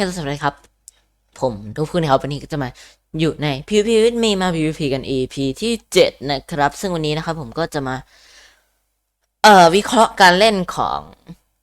ฮ้สวัสดีครับ ผมทุกคนครับวันนี้ก็จะมาอยู่ใน PVP with me มา PVP กัน EP ที่ 7 นะครับ ซึ่งวันนี้นะครับผมก็จะมา เอ่อ วิเคราะห์การเล่นของ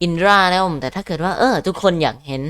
อินราแล้วผมแต่ถ้าเกิดว่า เออ ทุกคนอยากเห็น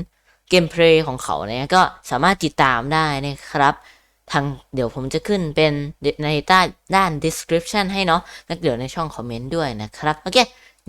เกมเพลย์ของเขาเนี่ยก็สามารถติดตามได้นะครับ ทางเดี๋ยวผมจะขึ้นเป็นในใต้ด้าน description ให้เนาะแล้วเดี๋ยวในช่องคอมเมนต์ด้วยนะครับ โอเค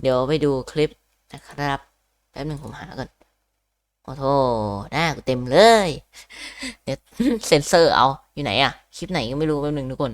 เดี๋ยวไปดูคลิปนะครับ แป๊บหนึงผมหาก่อน โอ้โหหน้ากูเต็มเลยเดี๋ยวเซ็นเซอร์เอาอยู่ไหนอะคลิปไหนก็ไม่รู้แป๊บหนึงทุกคน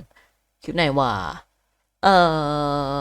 คลิปไหนว่าเออ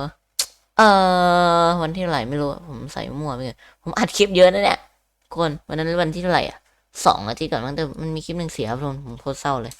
เออวันที่เท่าไหร่ไม่รู้ผมใส่มั่วไปเลยผมอัดคลิปเยอะนะเนี่ยทุกคนวันนั้นวันที่เท่าไหร่อะสองอาทิตย์ก่อนมั้งแต่มันมีคลิปหนึ่งเสียครับทุกคนผมโคตรเศร้าเลย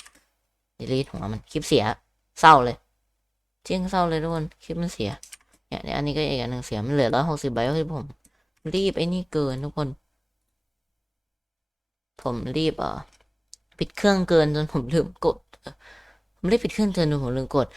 ดีลีทของมันคลิปเสียเศร้าเลยจริงเศร้าเลยทุกคนคลิปมันเสียเนี่ยเนี่ยอันนี้ก็อีกอันหนึ่งเสียมันเหลือร้อยหกสิบใบก็คือผม รีบไอ้นี่เกินทุกคน ผมรีบเอ่อปิดเครื่องเกินจนผมลืมกดเอ่อผมรีบปิดเครื่องเกินจนผมลืมกด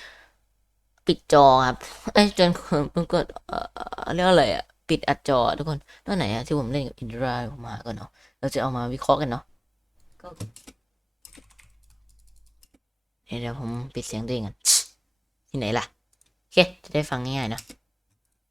ปิดจอครับเอ้ยจนผมกดเอ่อเรียกว่าอะไรอะปิดอัดจอทุกคนตัวไหนอะที่ผมเล่นกับอินดราผมมาก่อนเนาะเราจะเอามาวิเคราะห์กันเนาะก็เดี๋ยวเดี๋ยวผมปิดเสียงตัวเองกันที่ไหนล่ะโอเคจะได้ฟังง่ายๆเนาะ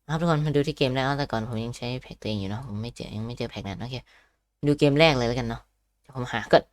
นะครับทุกคนมาดูที่เกมแรกเอาแต่ก่อนผมยังใช้แพ็กตัวเองอยู่เนาะผมไม่เจอยังไม่เจอแพ็กนั้นโอเคดูเกมแรกเลยแล้วกันเนาะเดี๋ยว ผมหาก่อน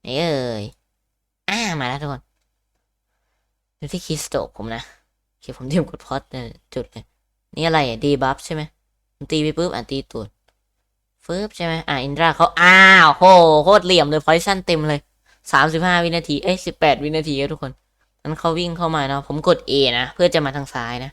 ไหนเอ่ยอ่ามาแล้วทุกคนดูที่คีย์สโตกผมนะโอเคผมเตรียมกดพอดจุดเลยนี่อะไรอะดีบัฟใช่ไหมตีไปปุ๊บอะตีตูดฟึบใช่ไหมอะอินดราเขาอ้าวโหโคตรเหลี่ยมเลยพอยชั่นเต็มเลยสามสิบห้าวินาที เอ้ยสิบแปดวินาทีครับทุกคนนั้นเขาวิ่งเข้ามาเนาะผมกด A นะ เพื่อจะมาทางซ้ายนะ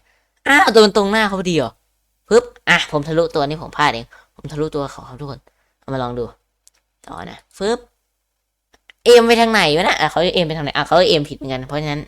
อ้าวตัวมันตรงหน้าเขาพอดีเหรอปึ๊บอะผมทะลุตัวนี้ผมพลาดเอง ผมทะลุตัวเขาครับทุกคน เอามาลองดู ต่อนะฟึบเอ็มไปทางไหนวะนะอะเขาเอ็มไปทางไหนอะเขาเอ็มผิดเหมือนกันเพราะฉะนั้น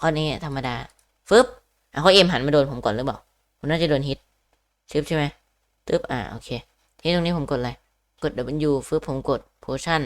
ข้อนี้ธรรมดาฟึบอะเขาเอ็มหันมาโดนผมก่อนหรือเปล่าผมน่าจะโดนฮิตชึบใช่ไหมตึ๊บอะโอเคที่ตรงนี้ผมกดอะไรกด W ฟึบผมกด potion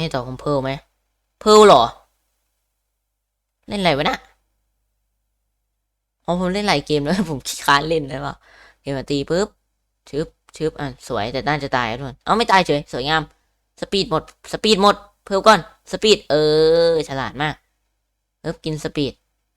ให้ต่อผมเพิ่มไหมเพิ่มหรอ เล่นอะไรวะนะอ๋อผมเล่นหลายเกมแล้วผมขี้ค้านเล่นแล้วเปล่าเกมมาตีปุ๊บชึบ ชึบอะสวยแต่น่าจะตายทุกคนเอาไม่ตายเฉยสวยงาม สปีดหมด สปีดหมด เพิ่มก่อน สปีด เออ ฉลาดมากเอิบกินสปีด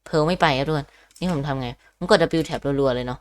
เพิ่มไม่ไปครับทุกคนนี่ผมทำไง ผมกด W แท็บรัวๆ เลยเนาะ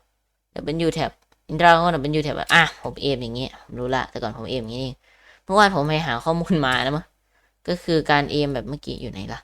W แท็บอินทราก็ W แท็บอะ ผมเอมอย่างงี้ ผมรู้ละ แต่ก่อนผมเอมอย่างงี้นี่เมื่อวานผมไปหาข้อมูลมานะมั้งก็คือการเอมแบบเมื่อกี้อยู่ไหนล่ะ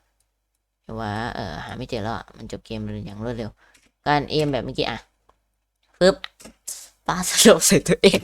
แต่ว่าเออหาไม่เจอแล้วอะมันจบเกมเลยอย่างรวดเร็ว การเอมแบบเมื่อกี้อะปึ๊บาสลบใส่ตัวเอง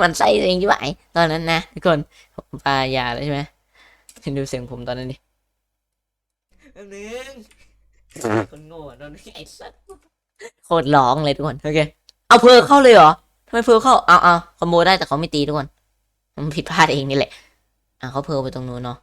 มันใส่ตัวเองใช่ไหมตอนนั้นนะทุกคนผมปายาแล้วใช่ไหมดูเสียงผมตอนนั้นดิหนึ่งคนโง่อะโดนไอ้สัสโคตรร้องเลยทุกคนโอเคเอาเพอเข้าเลยเหรอทำไมเพอเข้าเอาเอาขโมยได้แต่เขาไม่ตีทุกคนมันผิดพลาดเองนี่แหละอะเขาเพอไปตรงนู้นเนาะ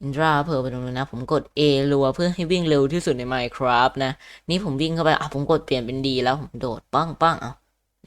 อินทราเพอไปตรงนู้นนะ ผมกด A รัวเพื่อให้วิ่งเร็วที่สุดใน Minecraft นะ นี่ผมวิ่งเข้าไปอะผมกดเปลี่ยนเป็นดีแล้วผมโดดปั้งปั้งเอา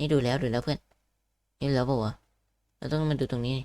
นี่ดูแล้วดูแล้วเพื่อน นี่แล้วปะวะเราต้องมาดูตรงนี้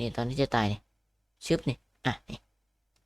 นี่ตอนที่จะตายเนี่ยชึบนี่อะนี่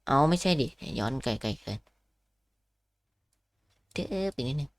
เอาไม่ใช่ดิย้อนไกลไกลเกินเด้อไปนิดนึง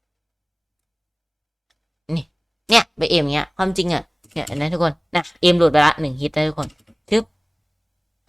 นี่เนี่ยไปเอ็มเงี้ยความจริงอะเนี่ยนะทุกคนนะเอ็มโดดไปละหนึ่งฮิตนะทุกคนชึบ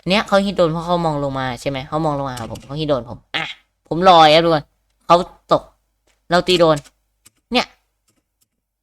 เนี้ยเขาฮิตโดนเพราะเขามองลงมาใช่ไหมเขามองลงมาหาผมเขาฮิตโดนผมอะผมลอยอะทุกคนเขาตก เราตีโดน เนี่ย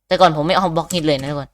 แต่ก่อนผมไม่เอาบล็อกฮิตเลยนะทุกคน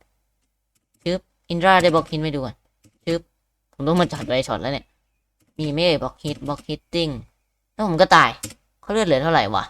ชึบอินดราได้บล็อกฮิตไม่ดูก่อนชึบผมต้องมาจัดไว้ช็อตแล้วเนี่ย มีไม่เอ่ยบล็อกฮิตบล็อกฮิตติ้งแล้วผมก็ตายเขาเลือดเหลือเท่าไหร่วะ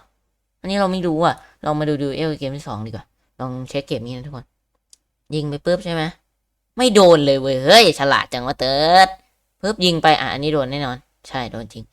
อันนี้เราไม่รู้อะลองมาดูดูเอลเกมที่สองดีกว่า ลองเช็คเกมนี้นะทุกคน ยิงไปปุ๊บใช่ไหมไม่โดนเลยเว้ยเฮ้ยฉลาดจังวะเติร์ดปุ๊บยิงไปอะอันนี้โดนแน่นอน ใช่โดนจริง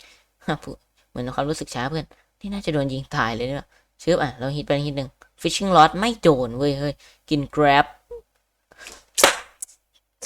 เหมือนความรู้สึกช้าเพื่อนที่น่าจะโดนยิงตายเลยเนี่ยชึบอะเราฮิตไปฮิตหนึ่ง fishing rod ไม่โดนเว้ยเฮ้ยกิน grab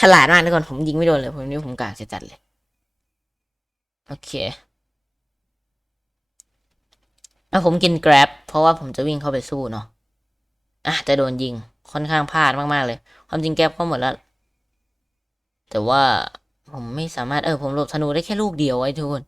ฉลาดมากทุกคนผมยิงไม่โดนเลยผมนี่ผมกากจะจัดเลย โอเคแล้วผมกิน grab เพราะว่าผมจะวิ่งเข้าไปสู้เนาะอะแต่โดนยิงค่อนข้างพลาดมากๆเลย ความจริงแก๊บเข้าหมดแล้ว แต่ว่าผมไม่สามารถเออผมหลบธนูได้แค่ลูกเดียวไว้ทุกคน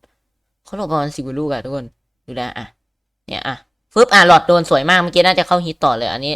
เขาหลบประมาณสิบกว่าลูกอะทุกคนดูนะอะ เนี่ยอะ ฟึบอะหลอดโดนสวยมากเมื่อกี้น่าจะเข้าฮิตต่อเลยอันนี้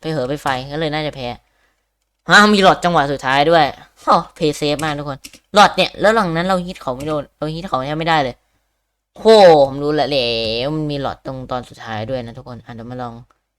ไปเหอไปไฟก็เลยน่าจะแพ้ฮะมีหลอดจังหวะสุดท้ายด้วยโอ้เพย์เซฟมากทุกคน หลอดเนี่ย แล้วหลังนั้นเราฮิตเขาไม่โดนเราฮิตเขาแทบไม่ได้เลยโหผมรู้และแล้วมันมีหลอดตรงตอนสุดท้ายด้วยนะทุกคนอะเดี๋ยวมาลอง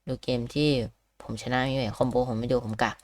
ดูเกมที่ผมชนะม่ไหวคอมโบผมไม่ดูผมกาก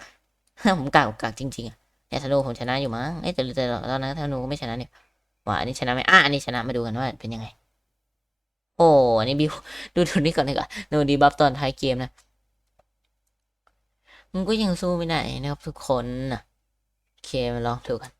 ผมกากกากจริงๆอะแต่ธนูผมชนะอยู่มั้งเอ้ยแต่แต่ตอนนั้นธนูก็ไม่ชนะเนี่ยว่าอันนี้ชนะไหมอะอันนี้ชนะมาดูกันว่าเป็นยังไง โอ้อันนี้บิวดูดูนี่ก่อนดีกว่าดูดีบัฟตอนท้ายเกมนะมันก็ยังสู้ไม่ได้นะครับทุกคนนะโอเคมาลองดูกัน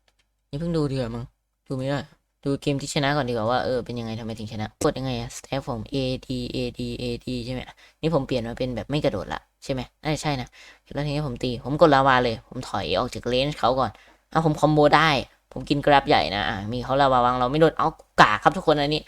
นี่เพิ่งดูดีกว่ามึงดูไม่ได้ดูเกมที่ชนะก่อนดีกว่าว่าเออเป็นยังไงทำไมถึงชนะกดยังไงอะ step ผม A D A D A D ใช่ไหมนี่ผมเปลี่ยนมาเป็นแบบไม่กระโดดละใช่ไหมน่าจะใช่นะแล้วทีนี้ผมตี ผมกดลาวาเลย ผมถอยออกจากเลนจ์เขาก่อนอะผมคอมโบได้ ผมกินกราฟใหญ่นะอะมีเขาลาวาวางเราไม่โดนเอากากครับทุกคนอันนี้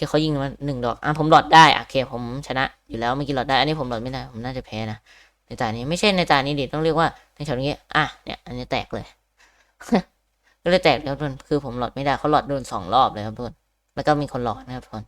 เคเขายิงมาหนึ่งดอกอะผมหลอดได้อะโอเคผมชนะอยู่แล้วไม่อกินหลอดได้อันนี้ผมหลอดไม่ได้ผมน่าจะแพ้นะในตานี้ไม่ใช่ในตานี้ดิต้องเรียกว่าในช็อตนี้อะเนี่ยอันนี้แตกเลยก็เลยแตกแล้วทุกคนคือผมหลอดไม่ได้เขาหลอดโดนสองรอบเลยครับทุกคนแล้วก็มีคนหลอดนะครับทุกคน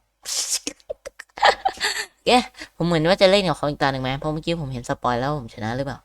แกผมเหมือนว่าจะเล่นกับเขาอีกตาหนึ่งไหมเพราะเมื่อกี้ผมเห็นสปอยแล้วผมชนะหรือเปล่า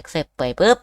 accept ไปปุ๊บ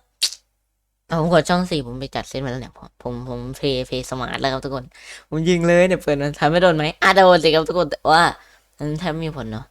เอาผมกดช่องสี่ผมไปจัดเซตมาแล้วเนี่ยผมผมผมเพย์เพย์สมาร์ทแล้วครับทุกคน ผมยิงเลยเนี่ยเปิดมันทำไม่โดนไหมอะโดนสิครับทุกคนแต่ว่ามันแทบไม่มีผลเนาะ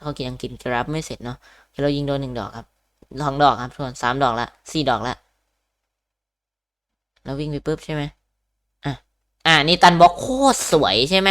เขากินยังกินกราฟไม่เสร็จเนาะเรายิงโดนหนึ่งดอกครับสองดอกครับทุกคนสามดอกละสี่ดอกละแล้ววิ่งไปปุ๊บใช่ไหมอะอ่านี่ตันบล็อกโคตรสวยใช่ไหม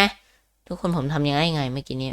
ทุกคนผมทำยังไงไงเมื่อกี้นี้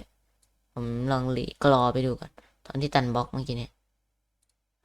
ผมลองหลีกรอไปดูก่อน ตอนที่ตันบล็อกเมื่อกี้นี้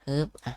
ปึ๊บอะ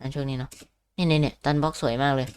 อันช่วงนี้เนาะ เนี่ยเนี่ยเนี่ยตันบล็อกสวยมากเลย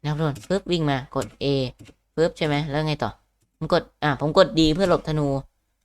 นะครับทุกคนปึ๊บวิ่งมากด A ปึ๊บใช่ไหมแล้วไงต่อ ผมกด อะผมกด D เพื่อหลบธนู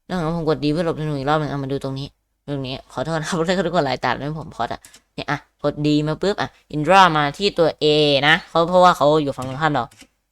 แล้วหลังผมกด D เพื่อหลบธนูอีกรอบหนึงเอามาดูตรงนี้ ตรงนี้ ขอโทษนะครับทุกคนหลายตัดไม่ผมพอดอะ เนี่ยอะ กดดีมาปุ๊บอะ อินดรามาที่ตัว A นะเขาเพราะว่าเขาอยู่ฝั่งตรงข้ามเรา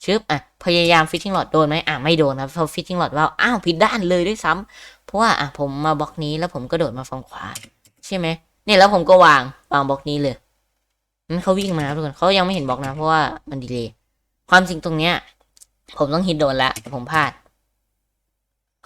ชึบอะ พยายามฟิตติ้งหลอดโดนไหมอะ ไม่โดนครับเพราะฟิตติ้งหลอดว่า อ้าวผิดด้านเลยด้วยซ้ำเพราะว่าอะผมมาบล็อกนี้แล้วผมก็โดดมาฝั่งขวา ใช่ไหมเนี่ยแล้วผมก็วางวางบล็อกนี้เลย นั้นเขาวิ่งมาทุกคนเขายังไม่เห็นบล็อกนะ เพราะว่ามันดีเลยความจริงตรงเนี้ย ผมต้องฮิตโดนละแต่ผมพลาด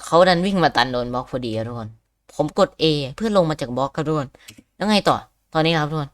เขาดันวิ่งมาตันโดนบล็อกพอดีครับทุกคน ผมกด A เพื่อลงมาจากบล็อกครับทุกคนแล้วไงต่อ ตอนนี้ครับทุกคน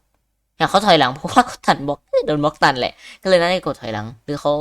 อยากเขาถอยหลังเพราะว่าเขาตันบล็อกโดนบล็อกตันแหละ ก็เลยน่าจะกดถอยหลัง หรือเขา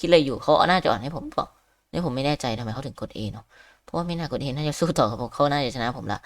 คิดอะไรอยู่เขาน่าจะอ่อนให้ผมเปล่านี่ผมไม่แน่ใจทำไมเขาถึงกด A เนาะเพราะว่าไม่น่ากด A น่าจะสู้ต่อกับผมเขาน่าจะชนะผมละ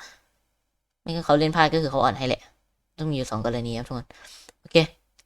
ไม่งั้นเขาเล่นพลาดก็คือเขาอ่อนให้แหละ ต้องมีอยู่สองกรณีครับทุกคน เค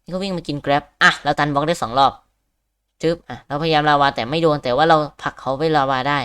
นี่เขาวิ่งมากิน grab อะ เราตันบล็อกได้สองรอบจึ๊บอะ เราพยายามลาวาแต่ไม่โดน แต่ว่าเราผลักเขาไปลาวาได้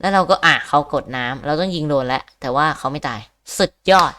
แล้วเราก็อะเขากดน้ำเราต้องยิงโดนแล้ว แต่ว่าเขาไม่ตาย สุดยอด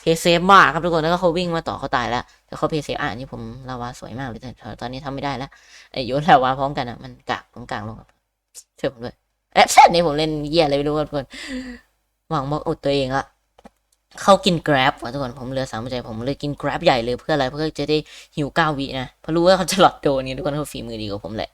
เพย์เซฟมากครับทุกคน แล้วก็เขาวิ่งมาต่อเขาตายแล้ว แต่เขาเพย์เซฟอะนี่ผมลาวาสวยมากเลยแต่ตอนนี้ทำไม่ได้แล้วไอ้โยนลาวาพร้อมกันอะ มันกากผมกากลงครับช่วยผมด้วยเอ๊ะแค่นี้ผมเล่นเยี่ยอะไรไม่รู้ครับทุกคน หวังบอกอุดตัวเองละ เขากิน grab ว่ะทุกคนผมเหลือสามหัวใจผมเลยกิน grab ใหญ่เลยเพื่ออะไรเพื่อจะได้หิวเก้าวินะเพราะรู้ว่าเขาจะหลอดโดนนี่ทุกคนเขาฝีมือดีกว่าผมแหละ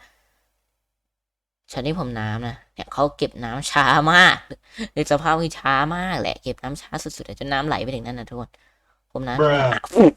ช็อตนี้ผมน้ำนะเนี่ยเขาเก็บน้ำช้ามากเรียกสภาพคือช้ามากแหละเก็บน้ำช้าสุดๆอะจนน้ำไหลไปถึงนั่นนะทุกคนผมนะ Bruh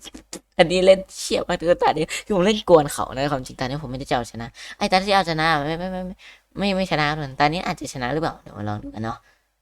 อันนี้เล่นเชี่ยมากคือตานี้คือผมเล่นกวนเขานะความจริงตานี้ผมไม่ได้จะเอาชนะไอ้ตาที่เอาชนะไม่ไม่ไม่ไม่ไม่ไม่ชนะเหมือนตานี้อาจจะชนะหรือเปล่าเดี๋ยวมาลองดูกันเนาะ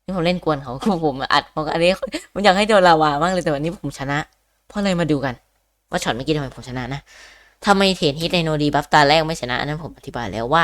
นี่ผมเล่นกวนเขาคือผมอัดผมอันนี้ผมอยากให้โดนลาวามากเลยแต่วันนี้ผมชนะ เพราะเลยมาดูกัน ว่าช็อตเมื่อกี้ทำไมผมชนะนะทำไมเทรนฮิตในโนดีบัฟตาแรกไม่ชนะอันนั้นผมอธิบายแล้วว่า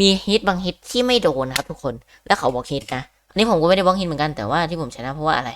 มีฮิตบางฮิตที่ไม่โดนนะครับทุกคนแล้วเขาบอกฮิตนะอันนี้ผมก็ไม่ได้บอกฮิตเหมือนกันแต่ว่าที่ผมชนะเพราะว่าอะไร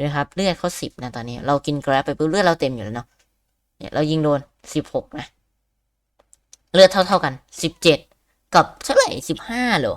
นะครับเลือดเขาสิบนะตอนนี้ เรากินกราฟไปปุ๊บเลือดเราเต็มอยู่แล้วเนาะเนี่ยเรายิงโดนสิบหกนะเลือดเท่าเท่ากันสิบเจ็ดกับเท่าไหร่สิบห้าเหรอ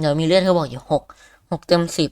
เดี๋ยวมีเลือดเขาบอกอยู่หกหกเต็มสิบ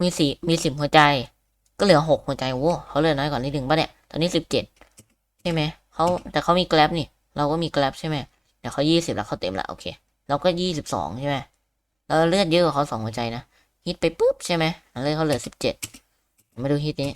มีสี่มีสิบหัวใจ ก็เหลือหกหัวใจโว้เขาเหลือน้อยกว่านิดหนึ่งป่ะเนี่ยตอนนี้สิบเจ็ดใช่ไหมเขาแต่เขามีแกราฟนี่ เราก็มีแกราฟใช่ไหมเดี๋ยวเขายี่สิบแล้วเขาเต็มแล้วโอเค เราก็ยี่สิบสองใช่ไหมเราเลือดเยอะกว่าเขาสองหัวใจนะฮิตไปปุ๊บใช่ไหมเลยเขาเหลือสิบเจ็ดมาดูฮิตนี้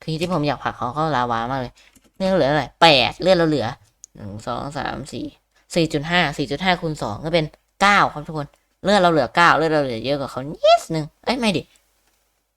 คือฮิตที่ผมอยากผักเขาเข้าลาวามากเลยเลือดเหลืออะไรแปดเลือดเราเหลือหนึ่งสองสามสี่สี่จุดห้าสี่จุดห้าคูณสองก็เป็นเก้าครับทุกคน เลือดเราเหลือเก้าเลือดเราเหลือเยอะกว่าเขานิดนึงเอ้ยไม่ดิ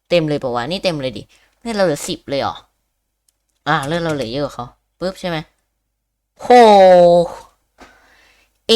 เต็มเลยปะวะนี่เต็มเลยดิเลือดเราเหลือสิบเลยเหรออ่าเลือดเราเหลือเยอะกว่าเขาปุ๊บใช่ไหมโหเอ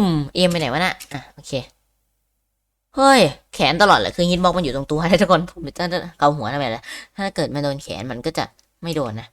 มเอมไปไหนวะน่ะอะโอเคเฮ้ยแขนตลอดเลยคือฮิตบ็อกมันอยู่ตรงตัวนะทุกคนผมจะเกาหัวทำไมล่ะถ้าเกิดมาโดนแขนมันก็จะไม่โดนนะ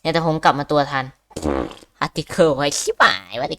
เนี่ยแต่ผมกลับมาตัวทันอาร์ติเคิลไว้ชิบหายวะดิ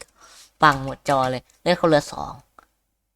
ปังหมดจอเลยเลือดเขาเหลือสอง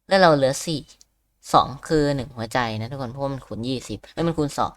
เลือดเราเหลือสี่สองคือหนึ่งหัวใจนะทุกคนเพราะมันคูณยี่สิบไม่มันคูณสอง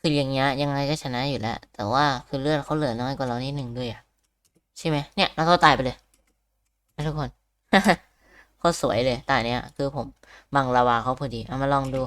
คืออย่างเงี้ยยังไงก็ชนะอยู่แล้ว แต่ว่าคือเลือดเขาเหลือน้อยกว่าเรานิดหนึ่งด้วยอะใช่ไหมเนี่ยแล้วเขาตายไปเลยนะทุกคนโคตรสวยเลยตายเนี้ยคือผมบังลาวาเขาพอดีเอามาลองดู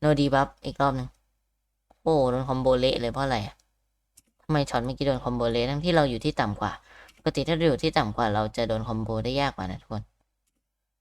โนดีบัฟอีกรอบหนึ่งโอ้โดนคอมโบเละเลยเพราะอะไรอะทำไมช็อตเมื่อกี้โดนคอมโบเละทั้งที่เราอยู่ที่ต่ำกว่าปกติถ้าเราอยู่ที่ต่ำกว่าเราจะโดนคอมโบได้ยากกว่านะทุกคน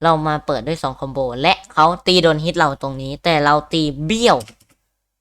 เรามาเปิดด้วยสองคอมโบและเขาตีโดนฮิตเราตรงนี้ แต่เราตีเบี้ยว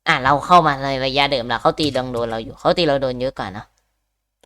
อะเราเข้ามาในระยะเดิมแล้วเขาตีดังโดนเราอยู่เขาตีเราโดนเยอะกว่านะ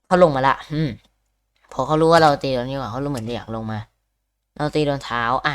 เขาลงมาละ อืมพอเขารู้ว่าเราตีโดนเยอะกว่าเขารู้เหมือนอยากลงมา เราตีโดนเท้า อะ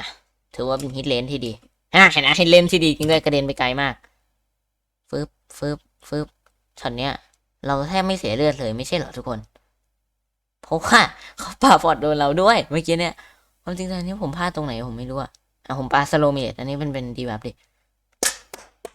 ถือว่าเป็นฮิตเลนที่ดีอะเห็นนะฮิตเลนที่ดีจริงด้วยกระเด็นไปไกลมากฟึบฟึบฟึบช็อตเนี้ย เราแทบไม่เสียเลือดเลยไม่ใช่เหรอทุกคนเพราะว่าเขาปาฟอดโดนเราด้วยเมื่อกี้เนี่ย ความจริงตอนนี้ผมพลาดตรงไหนผมไม่รู้อะอะผมปาสโลเมตอันนี้เป็นเป็นดีแบบดิ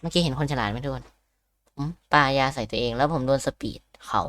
เมื่อกี้เห็นคนฉลาดไหมทุกคนผมปายาใส่ตัวเองแล้วผมโดนสปีดเขา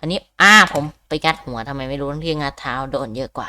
อันนี้อ่าผมไปงัดหัวทำไมไม่รู้ทั้งที่งัดเท้าโดนเยอะกว่า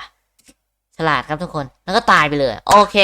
ฉลาดครับทุกคนแล้วก็ตายไปเลย โอเค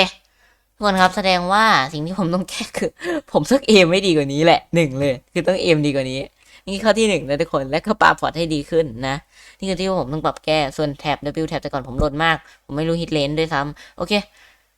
ทุกคนครับแสดงว่าสิ่งที่ผมต้องแก้คือ ผมซึกเอมไม่ดีกว่านี้แหละหนึ่งเลย คือต้องเอมดีกว่านี้ นี่ข้อที่หนึ่งนะทุกคนและก็ปาพอร์ตให้ดีขึ้นนะ นี่คือที่ผมต้องปรับแก้ส่วนแท็บ W แท็บแต่ก่อนผมโหลดมาก ผมไม่รู้ฮิตเลนด้วยซ้ำโอเค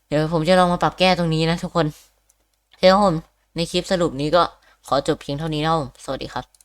เดี๋ยวผมจะลองมาปรับแก้ตรงนี้นะทุกคนเดี๋ยผมในคลิปสรุปนี้ก็ขอจบเพียงเท่านี้นะครับผมสวัสดีครับ